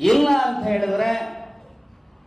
ಇಲ್ಲ ಅಂತ ಹೇಳಿದ್ರೆ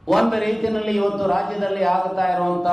ಒಂದು ರೀತಿಯಲ್ಲಿ ಇವತ್ತು ರಾಜ್ಯದಲ್ಲಿ ಆಗುತ್ತಾ ಇರುವಂತ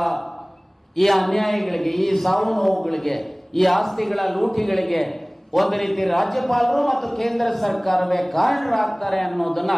ಈ ಅನ್ಯಾಯಗಳಿಗೆ, ಈ ಸಾವು ನೋವುಗಳಿಗೆ, ಈ ಆಸ್ತಿಗಳ ಲೂಟಿಗಳಿಗೆ ಒಂದು ರೀತಿ ರಾಜ್ಯಪಾಲರು ಮತ್ತು ಕೇಂದ್ರ ಸರ್ಕಾರವೇ ಕಾರಣರಾಗ್ತಾರೆ ಅನ್ನೋದನ್ನ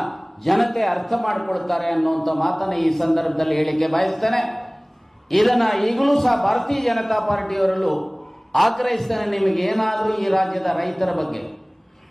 ಜನತೆ ಅರ್ಥ ಮಾಡಿಕೊಳ್ತಾರೆ ಅನ್ನುವಂಥ ಮಾತನ್ನ ಈ ಸಂದರ್ಭದಲ್ಲಿ ಹೇಳಿಕೆ ಬಯಸ್ತೇನೆ. ಇದನ್ನ ಈಗಲೂ ಸಹ ಭಾರತೀಯ ಜನತಾ ಪಾರ್ಟಿಯವರಲ್ಲೂ ಆಗ್ರಹಿಸ್ತೇನೆ ನಿಮಗೆ ಏನಾದರೂ ಈ ರಾಜ್ಯದ ರೈತರ ಬಗ್ಗೆ,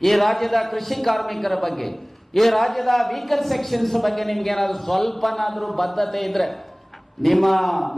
ಈ ರಾಜ್ಯದ ಕೃಷಿ ಕಾರ್ಮಿಕರ ಬಗ್ಗೆ ಈ ರಾಜ್ಯದ ವೀಕರ್ ಸೆಕ್ಷನ್ಸ್ ಬಗ್ಗೆ ನಿಮ್ಗೆ ಏನಾದ್ರು ಸ್ವಲ್ಪನಾದ್ರೂ ಬದ್ಧತೆ ಇದ್ರೆ ನಿಮ್ಮ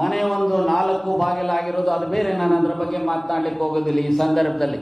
ಮನೆ ಒಂದು ನಾಲ್ಕು ಬಾಗಿಲಾಗಿರೋದು ಅದು ಬೇರೆ, ನಾನು ಅದ್ರ ಬಗ್ಗೆ ಮಾತನಾಡ್ಲಿಕ್ಕೆ ಹೋಗೋದಿಲ್ಲ ಈ ಸಂದರ್ಭದಲ್ಲಿ.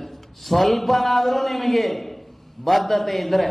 ಸ್ವಲ್ಪನಾದರೂ ನಿಮಗೆ ಬದ್ಧತೆ ಇದ್ರೆ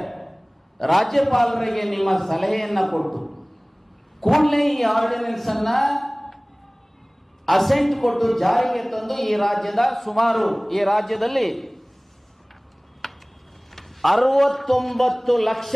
ರಾಜ್ಯಪಾಲರಿಗೆ ನಿಮ್ಮ ಸಲಹೆಯನ್ನ ಕೊಟ್ಟು, ಕೂಡಲೇ ಈ ಆರ್ಡಿನೆನ್ಸ್ ಅನ್ನ ಅಸೆಂಟ್ ಕೊಟ್ಟು ಜಾರಿಗೆ ತಂದು ಈ ರಾಜ್ಯದ ಸುಮಾರು, ಈ ರಾಜ್ಯದಲ್ಲಿ ಅರವತ್ತೊಂಬತ್ತು ಲಕ್ಷ.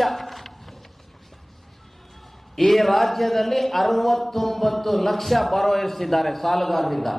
ಈ ರಾಜ್ಯದಲ್ಲಿ ಅರವತ್ತೊಂಬತ್ತು ಲಕ್ಷ ಬರವಹಿಸಿದ್ದಾರೆ ಸಾಲಗಾರರಿಂದ.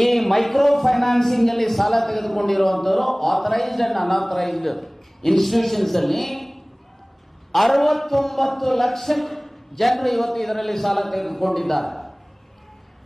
ಈ ಮೈಕ್ರೋ ಫೈನಾನ್ಸಿಂಗ್ ಅಲ್ಲಿ ಸಾಲ ತೆಗೆದುಕೊಂಡಿರುವಂತವರು ಆಥರೈಸ್ಡ್ ಅಂಡ್ ಅನಾಥರೈಸ್ಡ್ ಇನ್ಸ್ಟಿಟ್ಯೂಷನ್ಸ್ ಅಲ್ಲಿ ಅರವತ್ತೊಂಬತ್ತು ಲಕ್ಷ ಜನರು ಇವತ್ತು ಇದರಲ್ಲಿ ಸಾಲ ತೆಗೆದುಕೊಂಡಿದ್ದಾರೆ.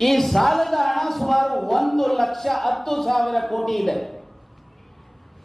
ಈ ಸಾಲದ ಹಣ ಸುಮಾರು ಒಂದು ಲಕ್ಷ ಹತ್ತು ಸಾವಿರ ಕೋಟಿ ಇದೆ.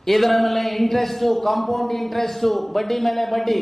ಇದರ ಮೇಲೆ ಇಂಟ್ರೆಸ್ಟು ಕಾಂಪೌಂಡ್ ಇಂಟ್ರೆಸ್ಟು ಬಡ್ಡಿ ಮೇಲೆ ಬಡ್ಡಿ.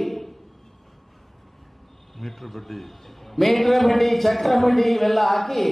ಮೀಟರ್ ಬಡ್ಡಿ. ಮೀಟರ್ ಬಡ್ಡಿ ಚಕ್ರ ಬಡ್ಡಿ ಇವೆಲ್ಲ ಹಾಕಿ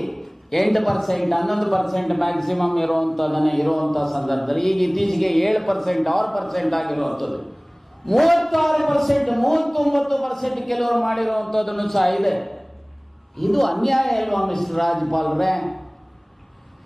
ಎಂಟು ಪರ್ಸೆಂಟ್ ಹನ್ನೊಂದು ಪರ್ಸೆಂಟ್ ಮ್ಯಾಕ್ಸಿಮಮ್ ಇರುವಂತದನ್ನೇ ಇರುವಂಥ ಸಂದರ್ಭದಲ್ಲಿ ಈಗ ಇತ್ತೀಚೆಗೆ ಏಳು ಪರ್ಸೆಂಟ್ ಆರು ಪರ್ಸೆಂಟ್ ಆಗಿರುವಂಥದ್ದು. ಮೂವತ್ತಾರು ಪರ್ಸೆಂಟ್ ಮೂವತ್ತೊಂಬತ್ತು ಪರ್ಸೆಂಟ್ ಕೆಲವರು ಮಾಡಿರುವಂಥದ್ದನ್ನು ಸಹ ಇದೆ. ಇದು ಅನ್ಯಾಯ ಅಲ್ವಾ ಮಿಸ್ಟರ್ ರಾಜ್ಪಾಲ್ರೆ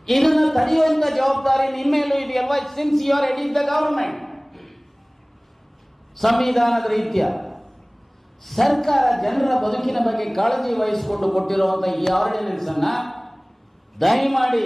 ಇದನ್ನ ತಡೆಯುವಂತ ಜವಾಬ್ದಾರಿ ನಿಮ್ಮೇಲೂ ಇದೆಯಲ್ವಾ since you are heading the government ಸಂವಿಧಾನದ ರೀತಿಯ ಸರ್ಕಾರ ಜನರ ಬದುಕಿನ ಬಗ್ಗೆ ಕಾಳಜಿ ವಹಿಸಿಕೊಂಡು ಕೊಟ್ಟಿರುವಂತ ಈ ಆರ್ಡಿನೆನ್ಸ್ ಅನ್ನ ದಯಮಾಡಿ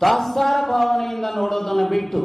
ತಾತ್ಸಾರ ಭಾವನೆಯಿಂದ ನೋಡೋದನ್ನು ಬಿಟ್ಟು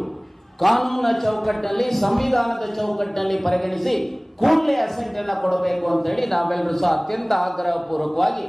ಕಾನೂನಿನ ಚೌಕಟ್ಟಿನಲ್ಲಿ ಸಂವಿಧಾನದ ಚೌಕಟ್ಟಿನಲ್ಲಿ ಪರಿಗಣಿಸಿ ಕೂಡಲೇ ಅಸೆಂಟ್ ಅನ್ನ ಕೊಡಬೇಕು ಅಂತ ಹೇಳಿ ನಾವೆಲ್ಲರೂ ಸಹ ಅತ್ಯಂತ ಆಗ್ರಹಪೂರ್ವಕವಾಗಿ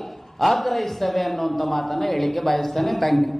ಆಗ್ರಹಿಸ್ತೇವೆ ಅನ್ನುವಂಥ ಮಾತನ್ನು ಹೇಳಿಕೆ ಬಯಸ್ತೇನೆ. ಥ್ಯಾಂಕ್ ಯು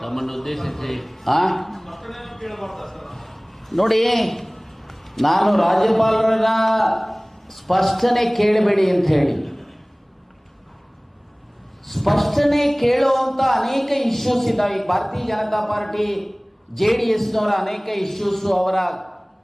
ತಮ್ಮನ್ನು ಉದ್ದೇಶಿಸಿ. ನೋಡಿ ನಾನು ರಾಜ್ಯಪಾಲರ ಸ್ಪಷ್ಟನೆ ಕೇಳಬೇಡಿ ಅಂತ ಹೇಳಿ. ಸ್ಪಷ್ಟನೆ ಕೇಳುವಂತ ಅನೇಕ ಇಶ್ಯೂಸ್ ಇದ್ದಾವೆ. ಈಗ Bharatiya Janata party J D ಎಸ್ನವರ ಅನೇಕ ಇಶ್ಯೂಸು ಅವರ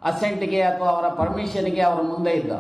ಅಸೆಂಟ್ಗೆ ಅಥವಾ ಅವರ ಪರ್ಮಿಷನ್ಗೆ ಅವರ ಮುಂದೆ ಇದ್ದ.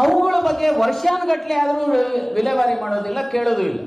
ಅವುಗಳ ಬಗ್ಗೆ ವರ್ಷಾನುಗಟ್ಟಲೆ ಆದರೂ ವಿಲೇವಾರಿ ಮಾಡೋದಿಲ್ಲ ಕೇಳೋದು ಇಲ್ಲ.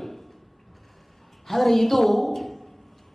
ಆದರೆ ಇದು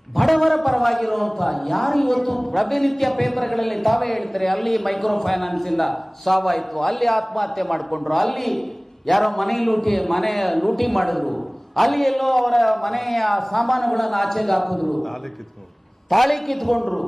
ಬಡವರ ಪರವಾಗಿರುವಂಥ ಯಾರು ಇವತ್ತು ಪ್ರತಿನಿತ್ಯ ಪೇಪರ್ಗಳಲ್ಲಿ ತಾವೇ ಹೇಳ್ತಾರೆ ಅಲ್ಲಿ ಮೈಕ್ರೋ ಫೈನಾನ್ಸ್ ಇಂದ ಸಾವಾಯಿತು ಅಲ್ಲಿ ಆತ್ಮಹತ್ಯೆ ಮಾಡಿಕೊಂಡ್ರು ಅಲ್ಲಿ ಯಾರೋ ಮನೆ ಲೂಟಿ ಮನೆ ಲೂಟಿ ಮಾಡಿದ್ರು ಅಲ್ಲಿ ಎಲ್ಲೋ ಅವರ ಮನೆಯ ಸಾಮಾನುಗಳನ್ನು ಆಚೆಗೆ ಹಾಕಿದ್ರು. ತಾಳಿ ಕಿತ್ಕೊಂಡ್ರು.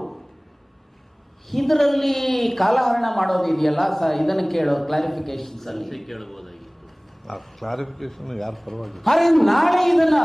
ಇದರಲ್ಲಿ ಕಾಲಹರಣ ಮಾಡೋದಿದೆಯಲ್ಲ ಸ ಇದನ್ನು ಕೇಳೋ ಕ್ಲಾರಿಫಿಕೇಶನ್ಸ್ ಅಲ್ಲಿ. ವಿಷಯ ಕೇಳಬಹುದಾಗಿತ್ತು ಆ ಕ್ಲಾರಿಫಿಕೇಶನ್ ಯಾರು ಪರವಾಗಿ ಅರೆ ನಾಳೆ ಇದನ್ನ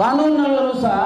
ಕಾನೂನಲ್ಲೂ ಸಹ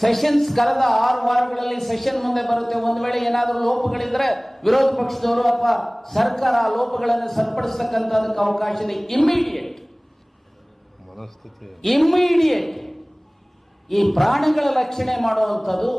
ಸೆಷನ್ಸ್ ಕರೆದ ಆರು ವಾರಗಳಲ್ಲಿ ಸೆಷನ್ ಮುಂದೆ ಬರುತ್ತೆ. ಒಂದು ವೇಳೆ ಏನಾದರೂ ಲೋಪಗಳಿದ್ರೆ ವಿರೋಧ ಪಕ್ಷದವರು ಅಥವಾ ಸರ್ಕಾರ ಆ ಲೋಪಗಳನ್ನು ಸರಿಪಡಿಸ್ತಕ್ಕಂಥದಕ್ಕೆ ಅವಕಾಶ ಇದೆ. ಇಮ್ಮಿಡಿಯೇಟ್ ಮನಸ್ಥಿತಿ ಇಮ್ಮಿಡಿಯೇಟ್ ಈ ಪ್ರಾಣಿಗಳ ರಕ್ಷಣೆ ಮಾಡುವಂಥದ್ದು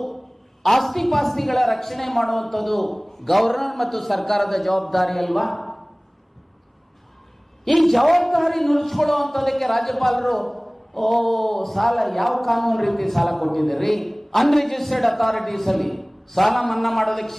ಆಸ್ತಿ ಪಾಸ್ತಿಗಳ ರಕ್ಷಣೆ ಮಾಡುವಂಥದ್ದು ಗವರ್ನರ್ ಮತ್ತು ಸರ್ಕಾರದ ಜವಾಬ್ದಾರಿ ಅಲ್ವಾ? ಈ ಜವಾಬ್ದಾರಿ ನುಡಿಸ್ಕೊಳ್ಳುವಂಥದ್ದಕ್ಕೆ ರಾಜ್ಯಪಾಲರು, ಓ, ಸಾಲ ಯಾವ ಕಾನೂನು ರೀತಿ ಸಾಲ ಕೊಟ್ಟಿದ್ದೀರಿ? ಅನ್ರಿಜಿಸ್ಟರ್ಡ್ ಅಥಾರಿಟೀಸ್ ಅಲ್ಲಿ ಸಾಲ ಮನ್ನಾ ಮಾಡೋದಕ್ಕೆ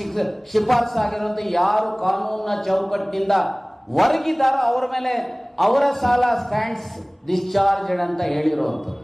ಶಿಫಾರಸು ಆಗಿರುವಂತ ಯಾರು ಕಾನೂನಿನ ಚೌಕಟ್ಟಿನಿಂದ ಹೊರಗಿದ್ದಾರೋ ಅವರ ಮೇಲೆ ಅವರ ಸಾಲ ಸ್ಟ್ಯಾಂಡ್ಸ್ ಡಿಸ್ಚಾರ್ಜ್ ಅಂತ ಹೇಳಿರುವಂಥದ್ದು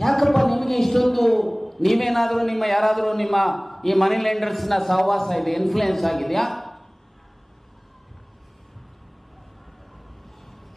ಯಾಕಪ್ಪ ನಿಮಗೆ ಇಷ್ಟೊಂದು ನೀವೇನಾದರೂ ನಿಮ್ಮ ಯಾರಾದರೂ ನಿಮ್ಮ ಈ ಮನಿ ಲೆಂಡರ್ಸ್ನ ಸಹವಾಸ ಇದೆ ಇನ್ಫ್ಲೂಯೆನ್ಸ್ ಆಗಿದೆಯಾ?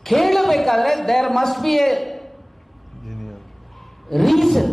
ಕೇಳಬೇಕಾದ್ರೆ there must be a reason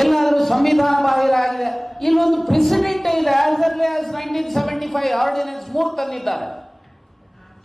ಎಲ್ಲಾದರೂ ಸಂವಿಧಾನ ಬಾಹಿರ ಆಗಿದೆ. ಇಲ್ಲೊಂದು ಪ್ರೆಸಿಡೆಂಟ್ ಇದೆ as as nineteen seventy five ordinance ಮೂರು ತಂದಿದ್ದಾರೆ.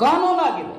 ಕಾನೂನಾಗಿದೆ.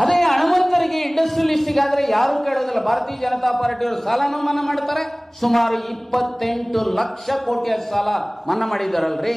ಅದೇ ಹಣವಂತರಿಗೆ ಇಂಡಸ್ಟ್ರಿಯಲಿಸ್ಟಿಗಾದ್ರೆ ಯಾರು ಕೇಳೋದಿಲ್ಲ. ಭಾರತೀಯ ಜನತಾ ಪಾರ್ಟಿಯವರು ಸಾಲನೂ ಮನ್ನಾ ಮಾಡ್ತಾರೆ. ಸುಮಾರು ಇಪ್ಪತ್ತೆಂಟು ಲಕ್ಷ ಕೋಟಿಯ ಸಾಲ ಮನ್ನಾ ಮಾಡಿದಾರಲ್ರಿ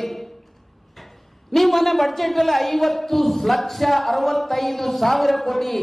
ನೀವು ಮೊನ್ನೆ ಬಡ್ಜೆಟ್ ಅಲ್ಲಿ ಐವತ್ತು ಲಕ್ಷ ಅರವತ್ತೈದು ಸಾವಿರ ಕೋಟಿ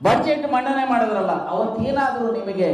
ಬಜೆಟ್ ಮಂಡನೆ ಮಾಡಿದ್ರಲ್ಲ, ಅವತ್ತೇನಾದರೂ ನಿಮಗೆ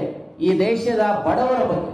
ಈ ದೇಶದ ಬಡವರ ಬಗ್ಗೆ,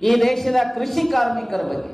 ಈ ದೇಶದ ಕೃಷಿ ಕಾರ್ಮಿಕರ ಬಗ್ಗೆ,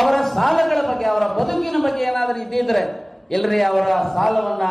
ಅವರ ಸಾಲಗಳ ಬಗ್ಗೆ, ಅವರ ಬದುಕಿನ ಬಗ್ಗೆ ಏನಾದರೂ ಇದ್ದಿದ್ರೆ ಇಲ್ರಿ ಅವರ ಸಾಲವನ್ನ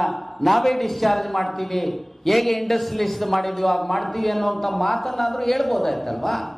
ನಾವೇ ಡಿಸ್ಚಾರ್ಜ್ ಮಾಡ್ತೀವಿ. ಹೇಗೆ ಇಂಡಸ್ಟ್ರಿಲಿಸ್ಟ್ ಮಾಡಿದ್ವಿ ಆಗ ಮಾಡ್ತೀವಿ ಅನ್ನುವಂಥ ಮಾತನ್ನಾದರೂ ಹೇಳ್ಬೋದಾಯ್ತಲ್ವಾ?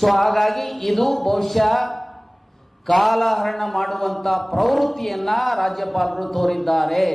ಸೊ ಹಾಗಾಗಿ ಇದು ಬಹುಶಃ ಕಾಲಹರಣ ಮಾಡುವಂತ ಪ್ರವೃತ್ತಿಯನ್ನ ರಾಜ್ಯಪಾಲರು ತೋರಿದ್ದಾರೆ.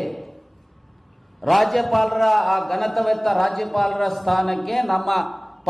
ರಾಜ್ಯಪಾಲರ ಆ ಘನತವೆತ್ತ ರಾಜ್ಯಪಾಲರ ಸ್ಥಾನಕ್ಕೆ ನಮ್ಮ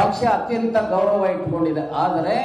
ಪಕ್ಷ ಅತ್ಯಂತ ಗೌರವ ಇಟ್ಕೊಂಡಿದೆ. ಆದರೆ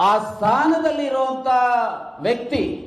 ಆ ಸ್ಥಾನದಲ್ಲಿರುವಂಥ ವ್ಯಕ್ತಿ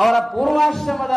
ಅವರ ಪೂರ್ವಾಶ್ರಮದ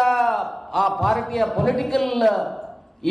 ಆ ಪಾರ್ಟಿಯ ಪೊಲಿಟಿಕಲ್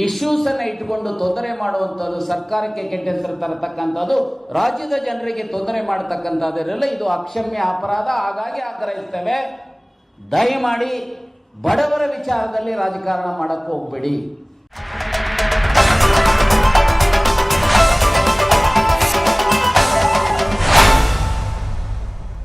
ಇಶ್ಯೂಸ್ ಅನ್ನ ಇಟ್ಟುಕೊಂಡು ತೊಂದರೆ ಮಾಡುವಂಥದ್ದು ಸರ್ಕಾರಕ್ಕೆ ಕೆಟ್ಟ ಹೆಸರು ತರತಕ್ಕಂಥದ್ದು, ರಾಜ್ಯದ ಜನರಿಗೆ ತೊಂದರೆ ಮಾಡತಕ್ಕಂಥದ್ದರೆಲ್ಲ ಇದು ಅಕ್ಷಮ್ಯ ಅಪರಾಧ. ಹಾಗಾಗಿ ಆಗ್ರಹಿಸ್ತೇವೆ. ದಯಮಾಡಿ ಬಡವರ ವಿಚಾರದಲ್ಲಿ ರಾಜಕಾರಣ ಮಾಡಕ್ಕೆ ಹೋಗ್ಬೇಡಿ.